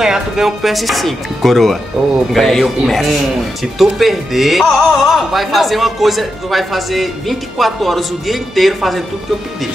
ganhar, tu ganha o PS5. Coroa. Ô, Ganhei o PS5. comércio. Se tu perder, Ó, ó, ó. tu vai fazer uma coisa, tu vai fazer 24 horas o dia inteiro fazendo tudo que eu pedi.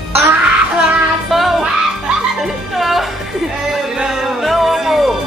Não, amor.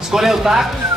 Escolheu o taco?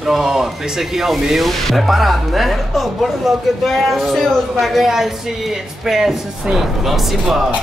Pronto, esse aqui é o meu. Preparado, né? Ô, bora logo que eu tô é ansioso pra ganhar esse, esse PS assim. Vamos embora.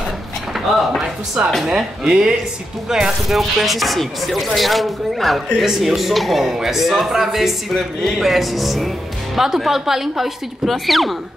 Ó, mas tu sabe, né? E se tu ganhar, tu ganha o PS5. Se eu ganhar, eu não ganho nada. Porque assim, eu sou bom. É só pra ver se o PS5. Bota o Paulo pra limpar o estúdio por uma semana.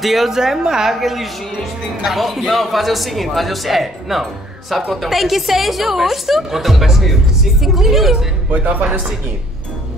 Deus é mago, ele gira, tem Bom, Não, fazer o seguinte, fazer o seguinte. É, não. Sabe quanto é um Tem que PS5? ser um justo. PS5? Quanto é um PS5? 5 Cinco mil. Pois então fazer o seguinte.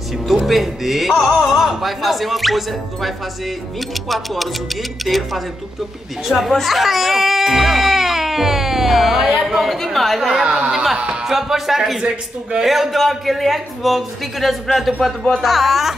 Se tu perder, Ó, ó, ó. tu vai fazer uma coisa, tu vai fazer 24 horas o dia inteiro fazendo tudo que eu pedi. Deixa eu apostar. Aí Aê! é pouco demais, aí é pouco demais. Deixa eu apostar Quer aqui. dizer que se tu ganha. Eu dou aquele Xbox de criança pra tu, pra tu botar.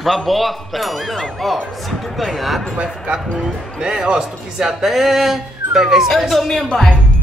Uma bosta. Não, não, ó, se tu ganhar, tu vai ficar com, né, ó, se tu quiser até pegar esse Eu dou minha bike.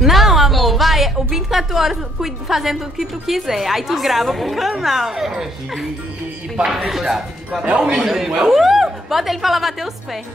Não, amor, vai. O 24 horas fazendo o que tu quiser. Aí tu grava pro canal. e, e, e para fechar. É o mínimo, é o Uh! Bota ele pra lavar teus pés.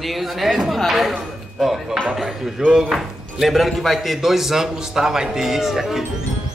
Deus é mago. Ó, vou botar aqui o jogo. Lembrando que vai ter dois ângulos, tá? Vai ter esse e aquele.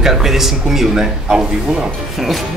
Não quero perder 5 mil, né? Ao vivo não.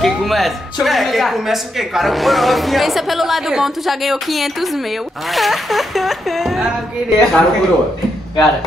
Quem começa? Deixa eu É, quem começa o quê? Cara, coroa. Pensa pelo lado bom, tu já ganhou 500 mil. Ah, eu queria. Cara, coroa. Cara,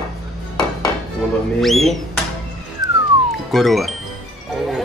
Vamos dormir aí. Coroa.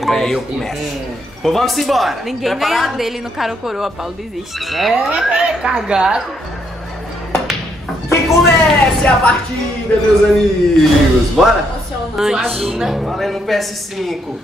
Ganhei o comércio. Pô, vamos embora. Ninguém ganha dele no Caro Coroa, Paulo, desiste. é cagado. Comece a partida, meus amigos. Bora? Antes. Valendo um PS5.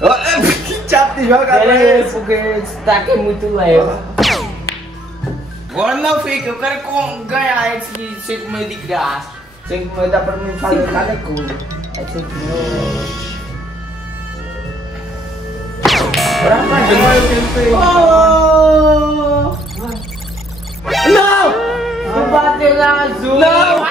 Ó, que chato de jogar É, porque esse destaque é muito leve. Agora não fica, eu quero com- ganhar esse de 5 mil de graça. 5 mil dá pra mim fazer cada coisa. É 5 mil. Pra mais eu tenho feito. Oh! Não! Tu bateu na azul! Não!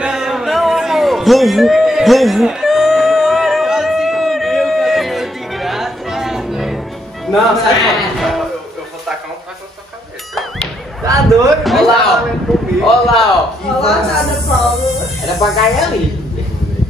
Não, não, amor! de graça. Não, sai fora. Eu, eu vou tacar um taco na tua cabeça. Tá doido? Olha lá, ó. Olha lá, ó. Que vacilo. Era pra cair ali.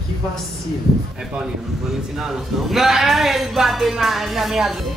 Que vacilo. É, Paulinho, não vou lhe ensinar não, senão... Não, ele bateu na, na minha azul.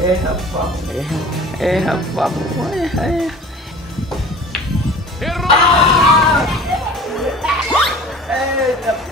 Erra, papo. Erra, erra, papo. Erra, erra.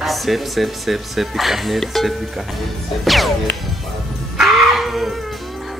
Sempre, sempre, sempre, sempre de carneiro, sempre de carneiro, sempre de carneiro.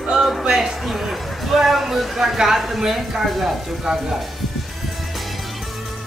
Ô, pestinho. Tu é o meu cagado também, cagado, seu cagado.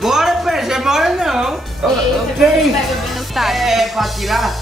Bora, peixe, bora não. Ô, que isso? taco. É pra tirar?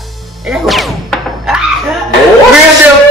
Errou. Meu Deus,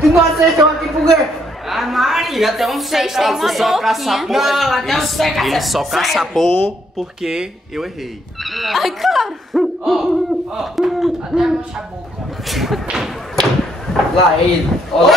Tu não acertou aqui por quê? Ah, Maria, até um Vocês têm uma Só- boquinha. Não, até um seca. Ele só caçapou porque eu errei. Ai, claro. Ó, ó, até mancha a boca. Lá ele, ó.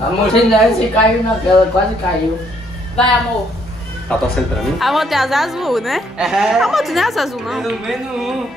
A mocinha se caiu naquela, quase caiu. Vai, amor. Tá torcendo pra mim? Amor, tem asa azul, né? É, Amor, tu não é asa azul, não. pelo menos um.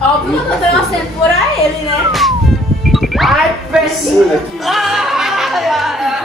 Óbvio que eu tenho acento por a ele, né? Ai, pecinho.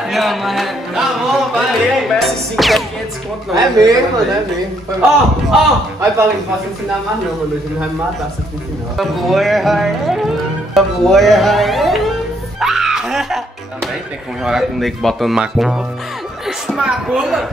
Não, mas é. Tá bom, valeu. PS5 é 500 conto não. É mesmo, mano, é mesmo. Ó, ó. Vai, Paulinho, não posso ensinar mais não, mano. Hoje não vai me matar se eu te ensinar. Eu vou errar. Eu vou errar. Também tem como jogar com o nego botando macumba. Macumba.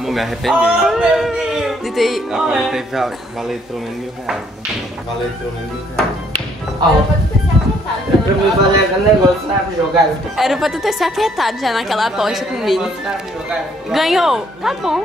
Vou me arrepender. Oh, meu Deus. De ter... Agora teve va- valer pelo menos mil reais. né? Valer pelo menos mil reais. Ó. Eu vou fazer aquele negócio, sabe, jogar. Era pra tu ter se aquietado já naquela aposta comigo. Jogar. Ganhou? Tá bom.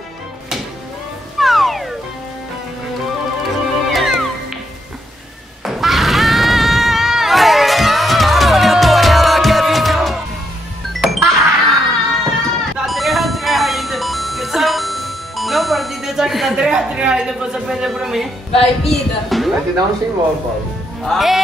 Tá 3 a 3 ainda. Eu só- que tá 3 a 3 ainda, você perdeu pra mim. Vai, vida. Vai te dar um chimbal, Paulo. Ê,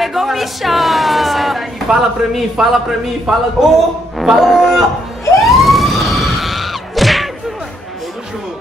pegou o bichão. Sai daí, fala pra mim, fala pra mim, fala tu. Ô, Fala jogo.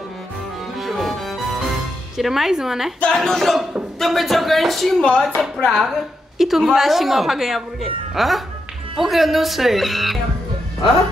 Tira mais uma, né? Tá no jogo. Também jogando Shimó, essa praga. E tu não dá Mas estimão não. pra ganhar por quê? Hã? Porque eu não sei. Hã?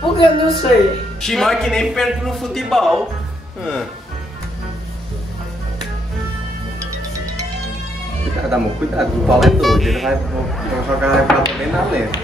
Porque eu não sei. Chimão é que nem pênalti no futebol. Hum. Cuidado, amor, cuidado. O Paulo é doido. Ele vai, vai jogar vai bater bem na lenta.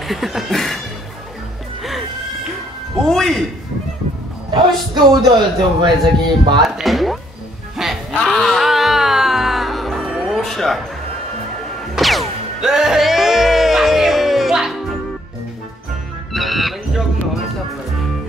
Ui! Eu estudo, tu faz aqui bate. Ah! Poxa! Não jogo não, essa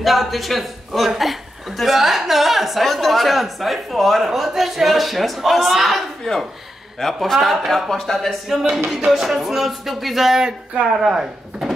Dá outra chance. Outra, outra chance. Ah, não, sai Outra fora. chance. Sai fora. Outra É uma chance. chance Ó, pra sempre, fião. É apostar, Ah, é apostar desse. Também não te dou chance não se tu quiser, caralho.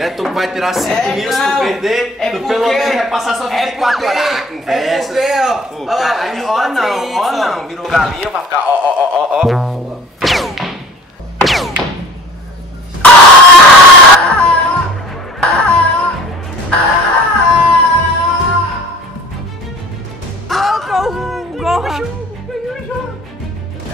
É tu vai tirar 5 É, mil se tu não. perder, É tu porque- pelo menos vai passar só é 24 porque- horas. É porque, ó, Pô, ó, não ó não, ó isso, ó. não, virou galinha, vai ficar ó, ó, ó, ó, ó.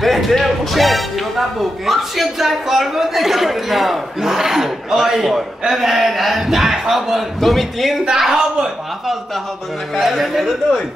Perdeu, puxa, tirou da boca, hein? Oxe, sai fora, meu Deus. Não, tirou da boca. vai Olha, é verdade, tá roubando. Tô mentindo? Tá roubando. Rafa tá roubando na É, cara é dele. doido.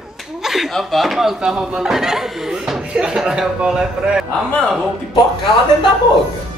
Rafa tá roubando na cara dele. Caralho, o Paulo é pra Ah, mano, vou pipocar lá dentro da boca.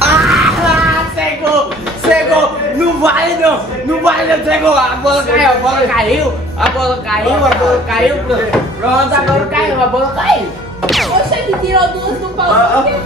Ah, cegou, cegou. Não vale não, não vale não, cegou. A bola caiu, a bola caiu, a bola caiu, a bola caiu. Pronto, Pronto, agora caiu, a bola caiu. Poxa, que tirou duas do pau. Bora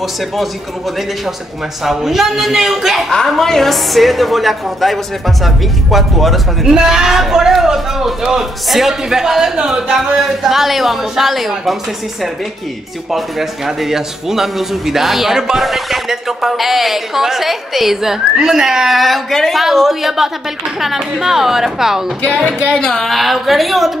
vou ser bonzinho que eu não vou nem deixar você começar hoje. Não, não, não, o quê? Amanhã cedo eu vou lhe acordar e você vai passar 24 horas fazendo Não, certo. bora outra, outra, outra. Se eu tiver- Não eu tava, eu tava... Valeu, amor, valeu. Vamos ser sinceros, bem aqui. Se o Paulo tivesse ganhado, ele ia fundar meus ouvidos. Ia. Agora bora na internet que eu Paulo. É, com certeza. Não, eu quero ir Paulo, tu outro. ia botar pra ele comprar na mesma hora, Paulo. Quero, quero, não, eu quero ir outro,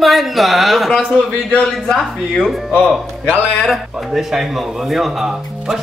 mas No não. próximo vídeo eu lhe desafio. Ó, galera. Pode deixar, irmão. Vou lhe honrar. Tá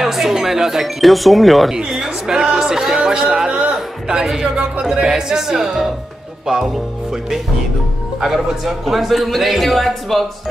Eu sou o melhor daqui. Eu sou o melhor. Espero que vocês tenham gostado. Tá aí. O contra ele, PS5 não. do Paulo foi perdido. Agora eu vou dizer uma coisa. Mas pelo menos ele tem o Xbox.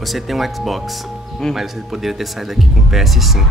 Você tem um Xbox, mas você poderia ter saído aqui com o PS5.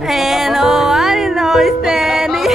É, não, I know, Stanley.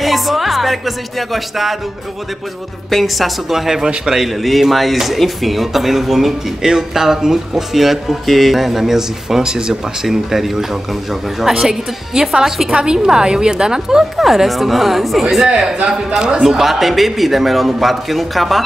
É isso. Boa. Espero que vocês tenham gostado. Eu vou depois eu vou pensar se eu dou uma revanche pra ele ali, mas enfim, eu também não vou mentir. Eu tava muito confiante porque, né, nas minhas infâncias eu passei no interior jogando, jogando, jogando. Achei que tu ia falar que ficava em bar. Eu ia dar na tua cara se Não, tu não, não, não. isso. é, o desafio tá lançado. No bar tem bebida, é melhor no bar do que no caba.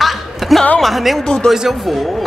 Ah, não, mas nenhum dos dois eu vou.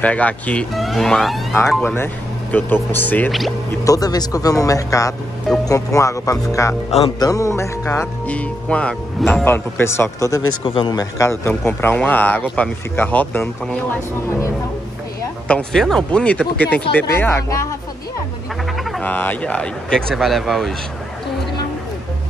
Pegar aqui uma água, né? Que eu tô com sede. E toda vez que eu venho no mercado, eu compro uma água pra não ficar andando no mercado e com a água. Tá falando pro pessoal que toda vez que eu venho no mercado, eu tenho que comprar uma água pra me ficar rodando pra não. Eu acho uma mania tão feia. Tão feia não, bonita, porque, tem que beber água. garrafa de água de. Ai, ai. O que, é que você vai levar hoje? Tudo e mais um pouco.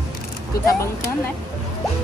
Tu tá bancando, né?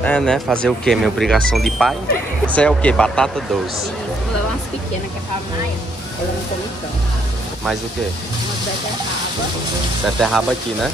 É, né? Fazer o quê? Minha obrigação de pai? Isso é o quê? Batata doce. Isso, vou levar umas pequenas que é pra Maia. Ela não come tanto. Mais o quê? Umas beterraba. Beterraba aqui, né?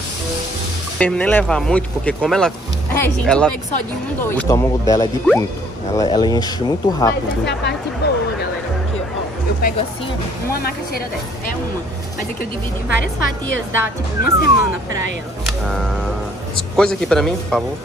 Mesmo nem levar muito, porque como ela. É, gente, Ela- eu pego só de um, O dois. estômago dela é de pinto. Ela, ela enche muito Mas rápido. essa é a parte boa, galera. Porque, ó, eu pego assim, ó, uma macaxeira dessa. É uma. Mas aqui eu dividi em várias fatias, dá tipo uma semana pra ela. Ah, coisa aqui pra mim, por favor.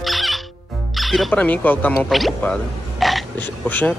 Tira pra mim qual tamanho tá ocupado. Deixa. Oxê.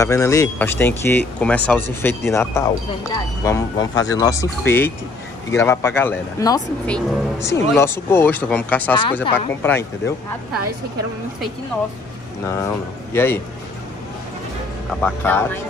Tá vendo ali? Nós tem que começar os enfeites de Natal. Verdade. Vamos, vamos fazer o nosso enfeite e gravar pra galera. Nossa, enfeite. Sim, do nosso gosto. Vamos caçar as Ah, coisas tá. pra comprar, entendeu? Ah, tá. Achei que era um enfeite novo. Não, não. E aí? Abacate.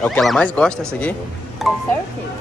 É o que ela mais gosta, essa aqui? Com certeza.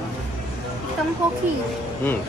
Então um pouquinho. Hum,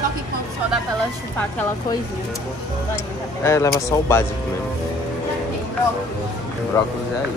Só que quando só dá pra ela chupar aquela coisinha. É, leva só o básico mesmo. Brócolis. Brócolis é aí.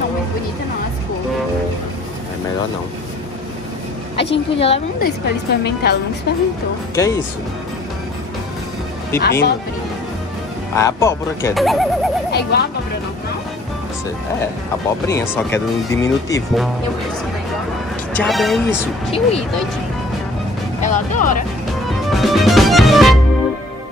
Não muito bonitas não, as cores. É melhor não. A gente podia levar um desse pra ela experimentar, ela nunca experimentou. Que é isso? Pepino. Abobrinha. Ah, abóbora que é. É igual a abóbora normal? Você- É, abobrinha, só que é no diminutivo. Eu penso que é igual. Que diabo é isso? Kiwi, doidinho. Ela adora.